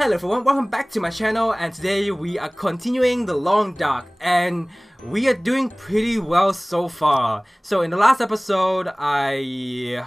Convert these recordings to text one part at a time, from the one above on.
Hello everyone, welcome back to my channel and today we are continuing the Long Dark and we are doing pretty well so far. So in the last episode I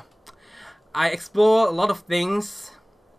I explored a lot of things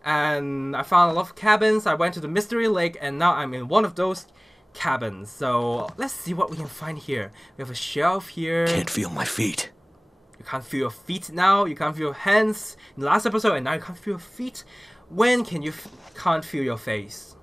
and I found a lot of cabins, I went to the Mystery Lake and now I'm in one of those cabins. So let's see what we can find here. We have a shelf here. Can't feel my feet. You can't feel your feet now, you can't feel your hands in the last episode and now you can't feel your feet. When can you can't feel your face?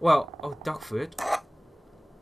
Well, oh, dog food.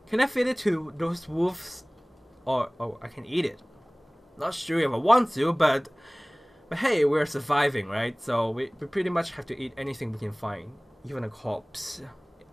Can I feed it to those wolves? Or, oh, I can eat it. Not sure if I want to, but, but hey, we're surviving, right? So we, we pretty much have to eat anything we can find. Even a corpse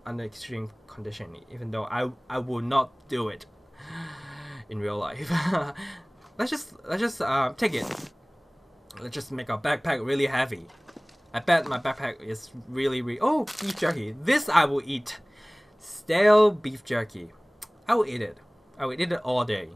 under extreme condition, even though I, I will not do it in real life. let's just, let's just uh, take it. Let's just make our backpack really heavy. I bet my backpack is really, really... Oh, beef jerky. This I will eat. Stale beef jerky. I will eat it. I will eat it all day.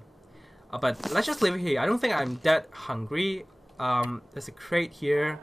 Uh, but let's just leave it here. I don't think I'm that hungry. Um, there's a crate here.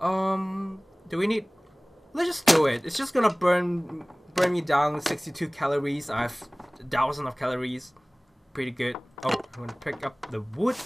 Um, do we need... Let's just do it. It's just gonna burn burn me down 62 calories. I have a thousand of calories. Pretty good. Oh, I'm gonna pick up the wood.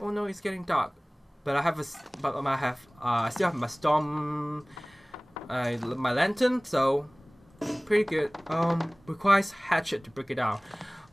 Oh no, it's getting dark. But I have a, but I have, uh, I still have my storm, uh, my lantern, so pretty good. Um, requires hatchet to break it down.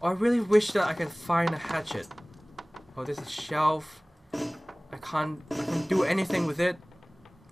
Oh, I really wish that I can find a hatchet. Oh, there's a shelf. I can't, I can't do anything with it.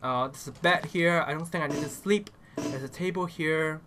Uh, there's a bed here. I don't think I need to sleep. There's a table here.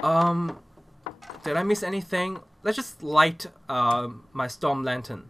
Um, did I miss anything? Let's just light uh, my storm lantern.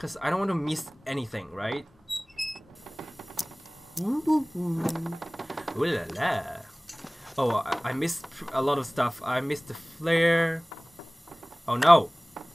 Because I don't want to miss anything, right? Ooh, ooh, ooh la la. Oh, I, I missed a lot of stuff. I missed the flare. Oh no!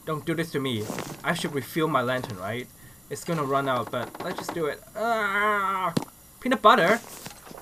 Don't do this to me. I should refill my lantern, right? It's gonna run out, but let's just do it. Ah, peanut butter?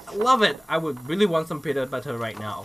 I love it! I would really want some peanut butter right now.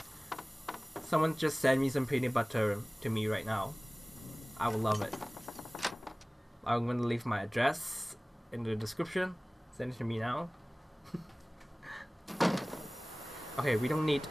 Someone just send me some peanut butter to me right now. I would love it. I'm gonna leave my address in the description. Send it to me now. okay, we don't need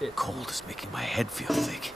it. Cold is making my head feel thick.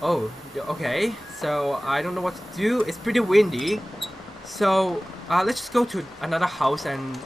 Oh, okay. So I don't know what to do. It's pretty windy. So uh, let's just go to another house and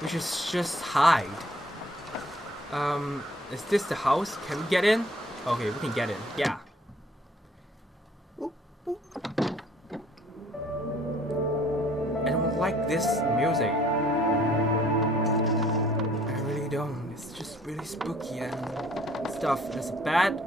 we should just hide. Um, is this the house? Can we get in? Okay, we can get in. Yeah. like this music. I really don't. It's just really spooky and stuff. There's a bed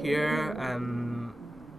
here. Um,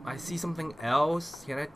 I see something else. Can I?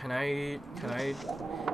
Can I? Can I?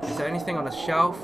Is there anything on the shelf?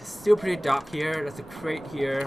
It's still pretty dark here. There's a crate here.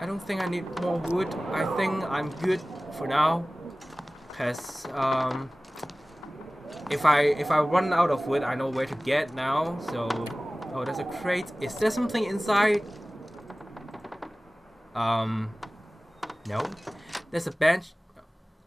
I don't think I need more wood. I think I'm good for now. Cause um, if I if I run out of wood, I know where to get now. So, oh, there's a crate. Is there something inside? Um, no. There's a bench.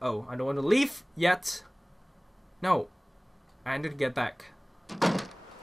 Oh, I don't want to leave yet. No, I need to get back.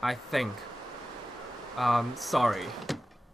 I think. Um, sorry.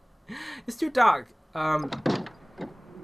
it's too dark. Um,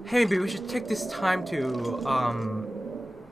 hey, maybe we should take this time to, um,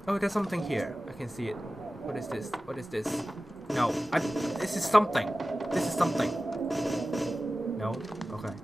oh, there's something here. I can see it. What is this? What is this? No. I, this is something. This is something. No? Okay.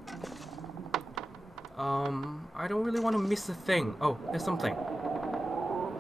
Um, I don't really want to miss a thing. Oh, there's something.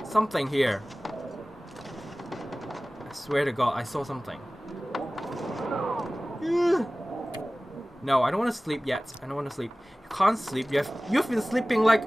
Something here. I swear to God, I saw something. No, I don't want to sleep yet. I don't want to sleep. You can't sleep. You have you've been sleeping like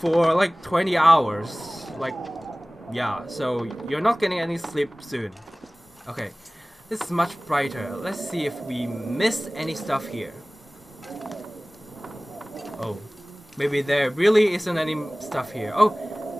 for like 20 hours. Like yeah, so you're not getting any sleep soon. Okay, this is much brighter. Let's see if we miss any stuff here. Oh, maybe there really isn't any stuff here. Oh,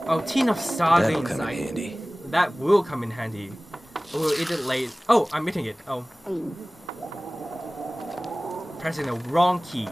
oh, tin of sardines. That'll come in handy. That will come in handy. Oh, we'll eat it late. Oh, I'm eating it. Oh. Pressing the wrong key.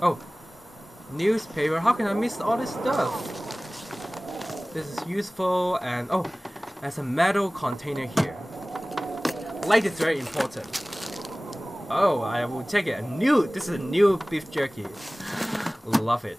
Oh. Newspaper. How can I miss all this stuff? This is useful and oh, there's a metal container here. Light is very important. Oh, I will take it. A new. This is a new beef jerky. Love it.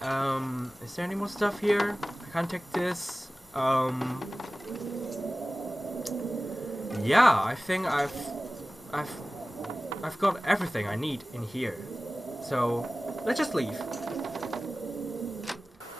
Um, is there any more stuff here? I can't take this. Um. Yeah, I think I've, I've, I've got everything I need in here. So let's just leave.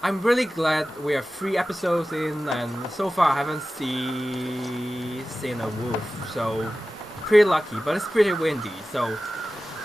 I'm really glad we are three episodes in, and so far I haven't see, seen a wolf. So pretty lucky, but it's pretty windy. So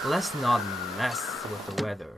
let's not mess with the weather.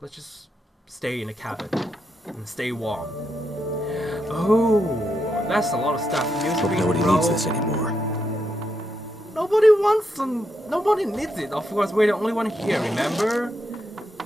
Let's just stay in the cabin and stay warm. Oh, that's a lot of stuff. Music Hope nobody needs this anymore. Nobody wants them. Nobody needs it. Of course, we're the only one here. Remember?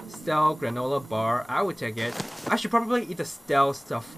Stale granola bar. I would take it. I should probably eat the stale stuff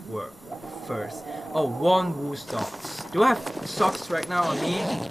first. Oh, one wool socks. Do I have socks right now on me?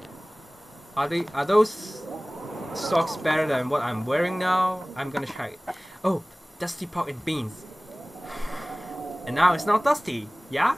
Are they? Are those socks better than what I'm wearing now? I'm gonna check. Oh, dusty pork and beans. And now it's not dusty. Yeah?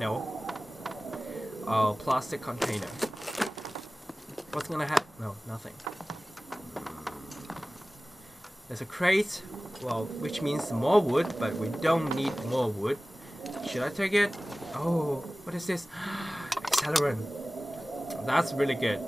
No. Oh, plastic container. What's gonna happen? No, nothing. There's a crate, well, which means more wood, but we don't need more wood. Should I take it? Oh, what is this? Accelerant. That's really good.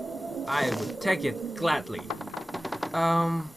I would take it gladly. Um,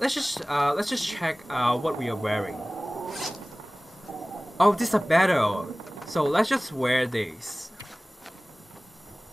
let's just uh, let's just check uh, what we are wearing. Oh, this is a better. So let's just wear this.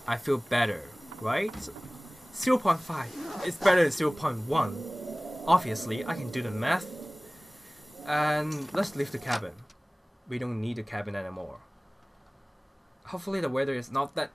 I feel better, right? 0.5 It's better than 0.1. Obviously, I can do the math. And let's leave the cabin. We don't need the cabin anymore. Hopefully the weather is not that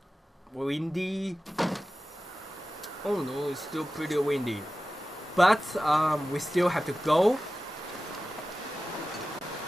windy. Oh no, it's still pretty windy. But um, we still have to go.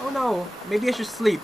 Oh no, maybe I should sleep.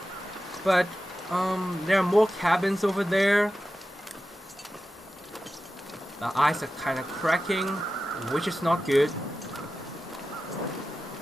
But um, there are more cabins over there. The ice are kind of cracking, which is not good.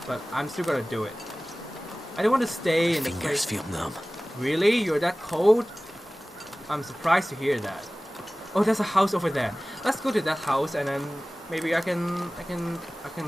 But I'm still gonna do it. I don't want to stay in the Fingers place. feel numb. Really? You're that cold? I'm surprised to hear that. Oh, there's a house over there. Let's go to that house and then maybe I can, I can, I can.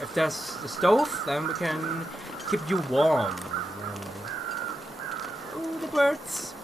If there's a stove, then we can keep you warm. Oh, the birds!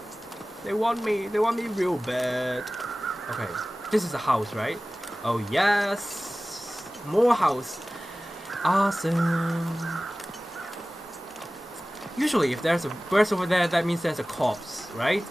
They want me. They want me real bad. Okay, this is a house, right? Oh yes, more house. Awesome. Usually, if there's a bird over there, that means there's a corpse, right?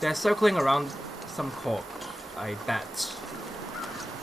They're circling around some corpse, I bet.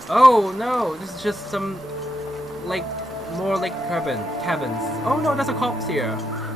Oh no, this is just some, like, more like cabin cabins. Oh no, there's a corpse here.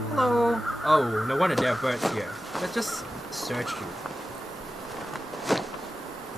Hello. Oh, no wonder there are birds here. Let's just search you.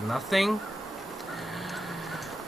Nothing.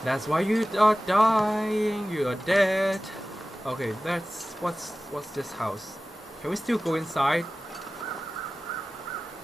That's why you are dying. You are dead. Okay, that's what's what's this house? Can we still go inside?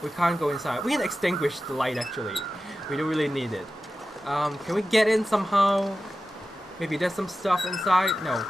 We can't go inside. We can extinguish the light actually. We don't really need it. Um, can we get in somehow? Maybe there's some stuff inside? No.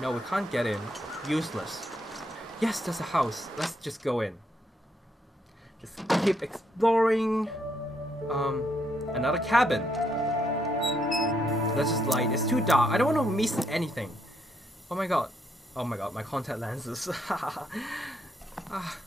No, we can't get in. Useless. Yes, there's a house. Let's just go in. Just keep exploring. Um, another cabin. That's just light. It's too dark. I don't want to miss anything. Oh my god. Oh my god, my contact lenses. ah.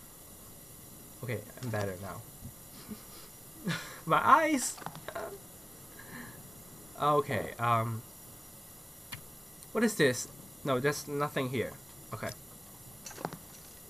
Okay, I'm better now. my eyes. okay, um. What is this? No, there's nothing here. Okay.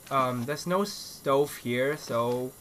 Um, there's no stove here, so.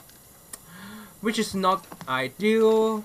Which is not ideal.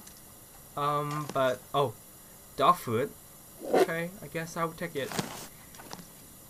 Um, but. Oh, dog food. Okay, I guess I will take it.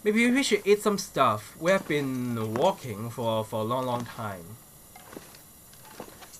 Maybe we should eat some stuff. We have been walking for, for a long, long time.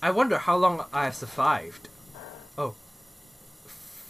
I wonder how long I have survived. Oh.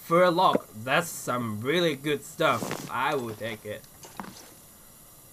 Firelog. That's some really good stuff. I will take it.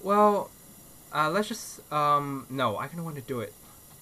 Well, uh, let's just, um, no, I don't want to do it.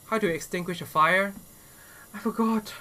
How do you extinguish a fire? I forgot.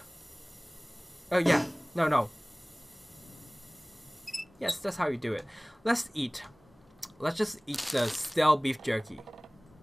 Oh, yeah. No, no. Yes, that's how you do it. Let's eat. Let's just eat the stale beef jerky.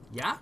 Yeah?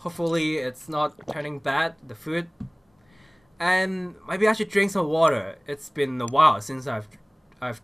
Hopefully it's not turning bad, the food. And maybe I should drink some water. It's been a while since I've I've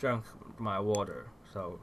drunk my water, so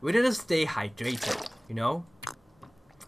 we need to stay hydrated, you know?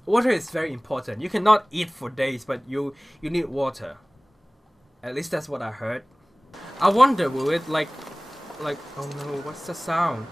Water is very important. You cannot eat for days, but you you need water. At least that's what I heard. I wonder will it like like oh no, what's the sound?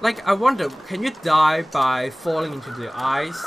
Like I wonder, can you die by falling into the ice,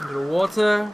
into the water?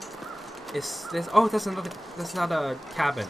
Is this oh that's another that's another cabin.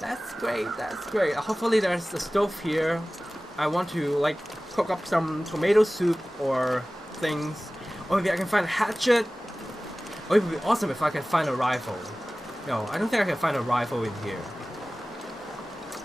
That's great, that's great. Hopefully there's a stove here. I want to like cook up some tomato soup or things. Or maybe I can find a hatchet. Or it would be awesome if I can find a rifle. No, I don't think I can find a rifle in here.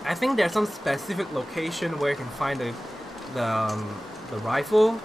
I think there's some specific location where you can find the the, um, the rifle.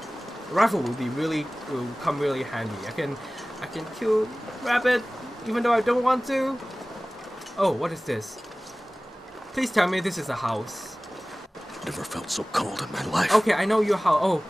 The rifle will be really will come really handy. I can I can kill rabbit even though I don't want to. Oh, what is this? Please tell me this is a house. Never felt so cold in my life. Okay, I know your house. Oh,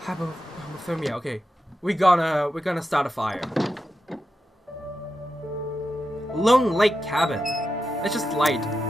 hypo hypothermia. Okay, we gonna we're gonna start a fire. Lone Lake Cabin. Let's just light.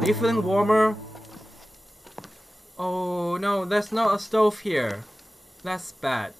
Are you feeling warmer? Oh no, there's not a stove here. That's bad.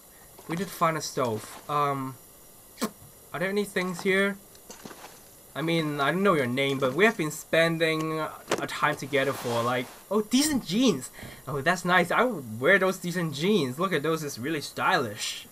We did find a stove. Um, are there any things here? I mean, I don't know your name, but we have been spending a time together for like, oh, decent jeans. Oh, that's nice. I would wear those decent jeans. Look at those, it's really stylish.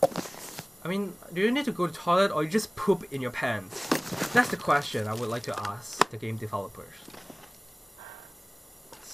I mean, do you need to go to the toilet or you just poop in your pants? That's the question I would like to ask the game developers.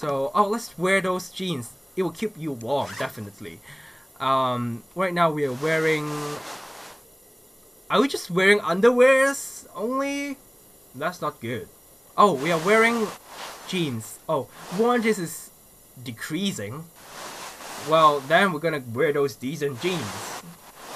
So, oh, let's wear those jeans. It will keep you warm, definitely. Um, right now we are wearing... Are we just wearing underwears only? That's not good. Oh, we are wearing jeans. Oh, warranties is decreasing. Well, then we're gonna wear those decent jeans.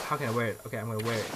How can I wear it? Okay, I'm gonna wear it.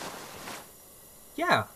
Yeah.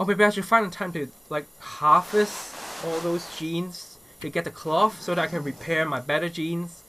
Oh, maybe I should find a time to like harvest all those jeans to get the cloth so that I can repair my better jeans.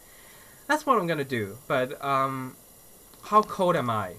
That's what I'm gonna do. But um, how cold am I?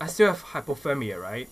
I still have hypothermia, right?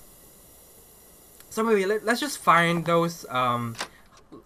So maybe let, us just find those um,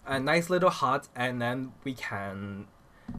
a nice little hut and then we can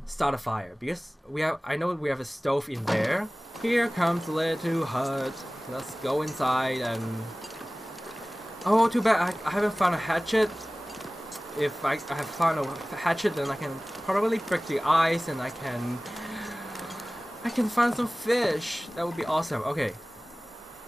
start a fire because we have I know we have a stove in there. Here comes the little hut. Let's go inside and oh too bad I, I haven't found a hatchet. If I, I have found a hatchet then I can probably break the ice and I can I can find some fish. That would be awesome. Okay.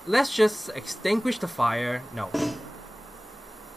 Let's just extinguish the fire. No.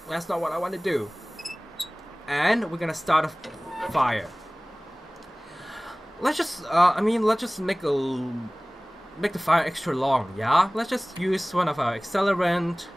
That's not what I want to do. And we're gonna start a fire. Let's just, uh, I mean, let's just make a, make the fire extra long, yeah? Let's just use one of our accelerant.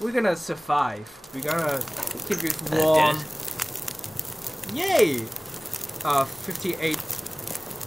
We're gonna survive. We're gonna keep it warm. Yay! Uh, 58.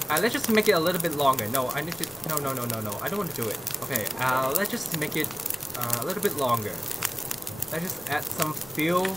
Uh, let's just make it a little bit longer. No, I need to, no, no, no, no, no. I don't want to do it. Okay, uh, let's just make it uh, a little bit longer. Let's just add some fuel.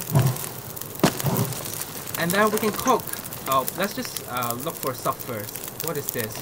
And then we can cook. Oh, let's just uh, look for stuff first. What is this?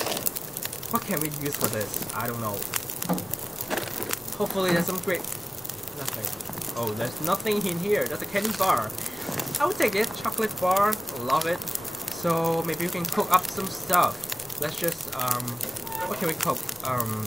What can we use for this? I don't know. Hopefully there's some great... Nothing. Oh, there's nothing in here. There's a candy bar. I would take it. Chocolate bar. Love it. So maybe we can cook up some stuff. Let's just, um... What can we cook? Um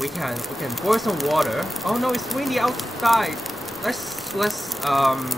we can we can boil some water. Oh no, it's windy outside. Let's let's um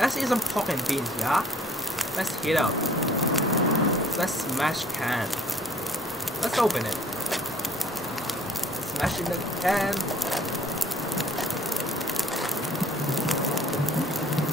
let's eat some pork and beans, yeah? Let's heat up. Let's smash can. Let's open it. Smash in the can.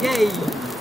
Yay!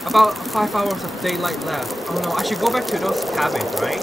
About five hours of daylight left. Oh no, I should go back to those cabins, right?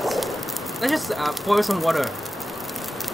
Let's just uh, boil some water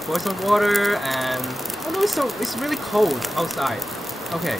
Boil some water and oh no, it's so it's really cold outside. Okay.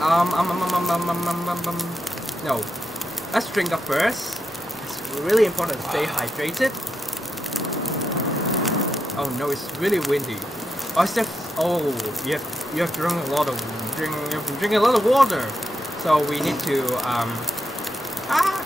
Um, um, um, um, um, um, um, um, um, no. Let's drink up first. It's really important to stay hydrated. Oh no, it's really windy. Oh, it's oh, you have you have drunk a lot of drink you've been drinking a lot of water. So we need to um ah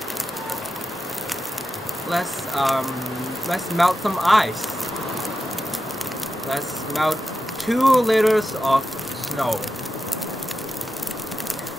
let's um let's melt some ice. Let's melt 2 liters of snow.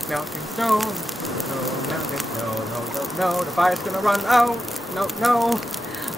Melting snow, no, melting snow, no, no, no, the fire's gonna run out, no, no.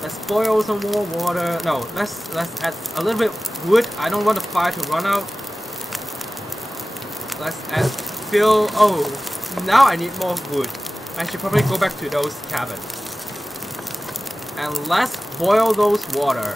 Let's boil some more water. No, let's let's add a little bit wood. I don't want the fire to run out. Let's add fill. Oh, now I need more wood. I should probably go back to those cabins. And let's boil those water.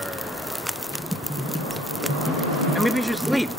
And maybe we should sleep.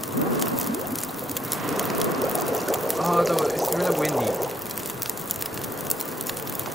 Oh, though it's really windy.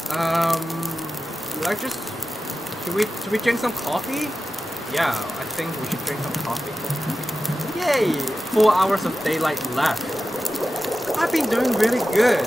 Um, like just should we should we drink some coffee? Yeah, I think we should drink some coffee. Yay! Four hours of daylight left. I've been doing really good.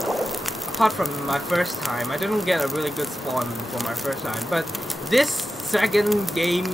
Apart from my first time, I didn't get a really good spawn for my first time. But this second game,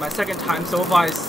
my second time so far is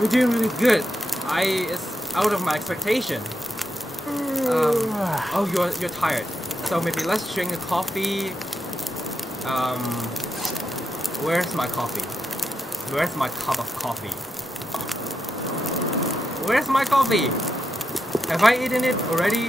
we're doing really good. I it's out of my expectation. Um, oh, you're you're tired. So maybe let's drink a coffee. Um, where's my coffee? Where's my cup of coffee? Where's my coffee? Have I eaten it already?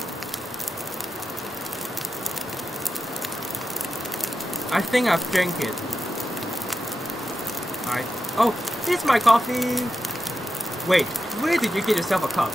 I think I've drank it. Alright. Oh, here's my coffee! Wait, where did you get yourself a cup?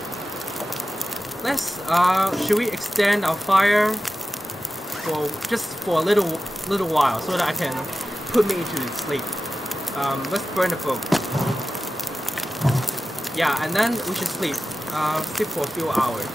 Let's, uh, should we extend our fire for, just for a little, little while so that I can put me into sleep. Um, let's burn the book. Yeah, and then we should sleep. Uh, sleep for a few hours.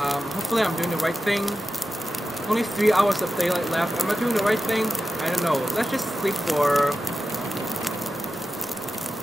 Um, hopefully I'm doing the right thing. Only three hours of daylight left. Am I doing the right thing? I don't know. Let's just sleep for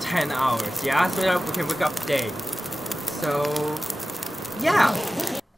10 hours, yeah? So that we can wake up day. So, yeah.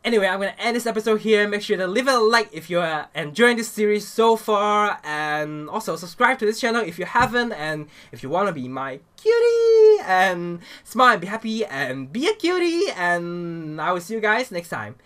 Anyway, I'm gonna end this episode here. Make sure to leave a like if you're enjoying this series so far, and also subscribe to this channel if you haven't. And if you wanna be my cutie and smile and be happy and be a cutie, and I will see you guys next time.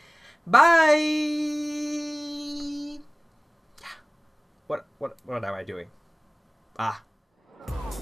Bye. Yeah. What what what am I doing? Ah.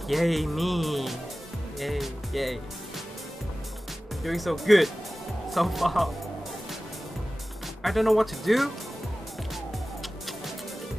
Yay me. Yay yay. Doing so good so far. I don't know what to do.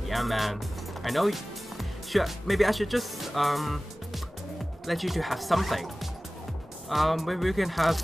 Yeah, man. I know. Should maybe I should just um let you to have something. Um, maybe we can have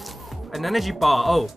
an energy bar. Oh,